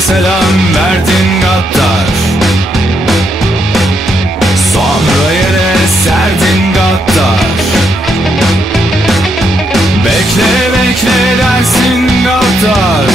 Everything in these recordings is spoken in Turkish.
selam verdin gaddar. Sonra yere serdin gaddar. Bekle bekle dersin gaddar.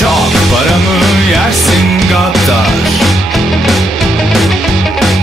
Çok paramı yersin gaddar.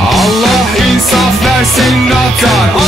Allah insaf versin gaddar.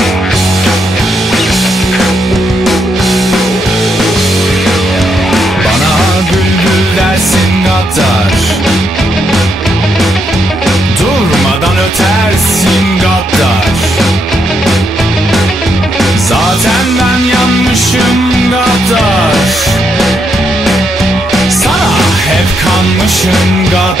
God